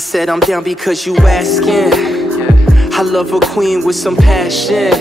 said I'm down because you asking. I love a queen with some passion.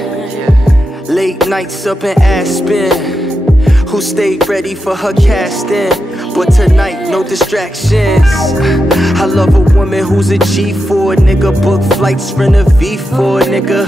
Late nights up in Aspen. Who stayed ready for her casting? But tonight, no distractions. I love a woman who's a G4 nigga. Book flights, rent a V4 nigga.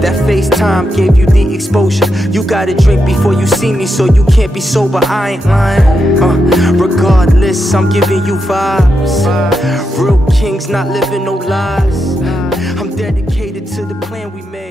That FaceTime gave you the exposure. You gotta drink before you see me, so you can't be sober. I ain't lying. Uh, regardless, I'm giving you vibes. Kings not living no lies. I'm dedicated to the plan we made.